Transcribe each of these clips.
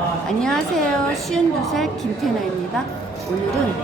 안녕하세요. 쉬운 두살 김태나입니다. 오늘은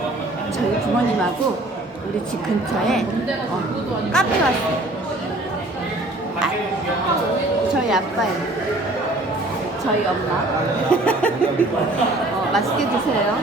저희 부모님하고 우리 집 근처에 어, 카페 왔어요. 아, 저희 아빠예요. 저희 엄마. 어, 맛있게 드세요.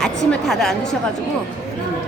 아침을 다들 안 드셔가지고 음,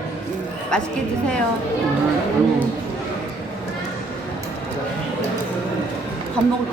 맛있게 드세요. 밥 먹을게.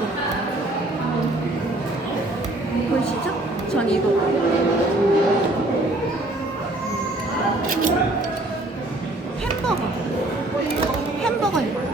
보이시죠? 전 이거. 햄버거. 햄버거요.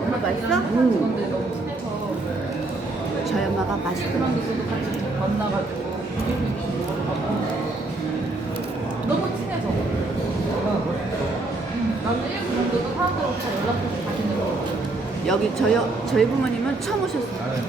엄마 맛있어? 저 희 엄마가 맛있더라고. 만나가지고 너무 친해서 응, 나는 일부 정도도 사람들하고 다 연락해서 다니는 거 여기 저희, 저희 부모님은 처음 오셨어요. 나는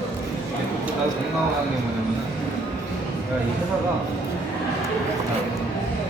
나도 공감하는 게 뭐냐면은 내가 이 회사가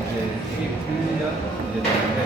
이제 11년 이제 됐는데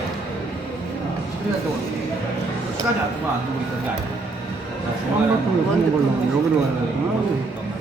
11년 동안 시간이 안 두면 안 두고 있던 게 아니야. 나빵 중간에 사는 걸로 여기로 되나?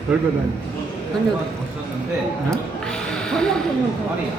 별거 다니. 없었는데 어? 아니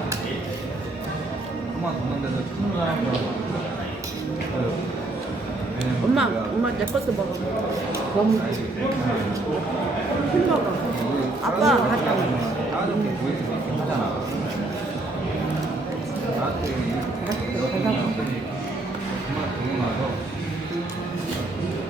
한번 걷는 데서 찾는 사람들 엄마, 엄마 내 것도 먹어. 너무 햄버거. 아빠 갔다 와. 다른 게 보일 수도 있긴 하잖아. 나한테 이렇게 정말 보고 나서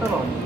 찾아봐.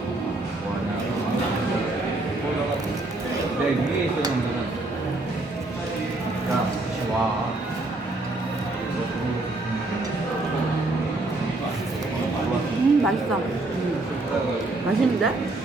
음, 맛있어. 음. 맛있는데?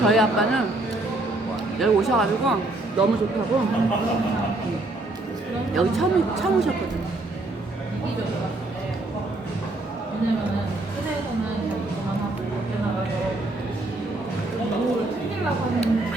저희 아빠는 여기 오셔가지고 너무 좋다고 음. 여기 처음, 처음 오셨거든요. 왜냐면은 회사에서는 자기 그만 하고 밖에 나가서 뭘 챙기려고 하는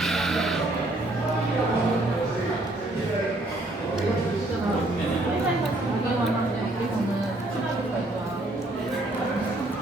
회사에서 자기만 하는데 여기서는 친하니까 이거야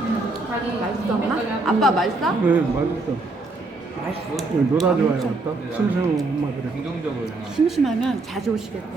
응, 자기 맛있어, 엄마? 아빠 맛있어? 네, 맛있어. 맛있어. 놀아 좋아요. 또 심심한 엄마들이. 긍정적으로 생각. 심심하면 자주 오시겠다.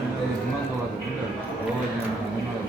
금방 돌아도 혼자 먹어야지 엄마가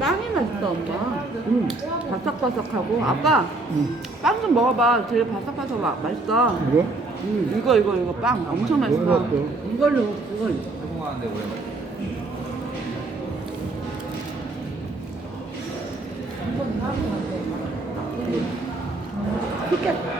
빵이 맛있어, 엄마. 음, 바삭바삭하고. 아빠, 응. 빵좀 먹어봐. 되게 바삭바삭 마- 맛있어. 이거? 음, 이거, 이거, 이거 빵 엄청 맛있어. 이걸로, 이걸. 성공하는데 한번 사람들한테 크게.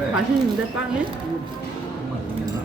그래 맛있는데, 빵이? 정말 재밌나?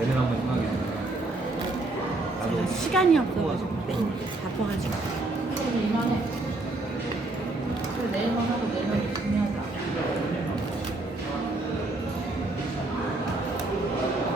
애들 한번 생각해 나도 시간이 없어가지고, 매일 바빠가지고. 그래서 이만해 그래 내일만 하고 내일만 중요하다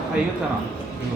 다 이겼잖아 이거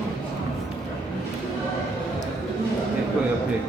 대표 옆에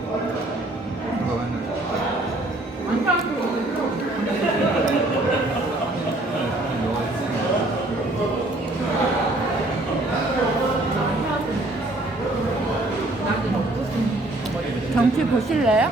경치 보실래요?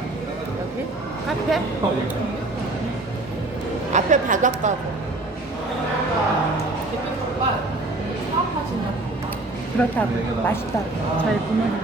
여기? 카페? 앞에 바닷가고. 그렇다고. 맛있다. 저희 부모님.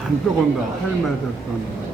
안 뜨거운다. 할매들 건.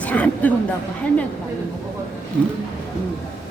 잔뜩 온다고 할매도 많이 먹어. 응?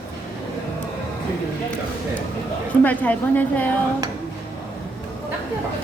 주말 잘 보내세요.